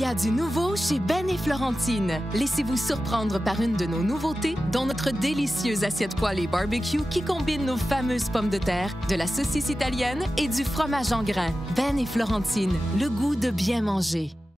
y a du nouveau chez Ben et Florentine. Laissez-vous surprendre par une de nos nouveautés, dont notre délicieuse assiette poêlée barbecue qui combine nos fameuses pommes de terre, de la saucisse italienne et du fromage en grains. Ben et Florentine, le goût de bien manger.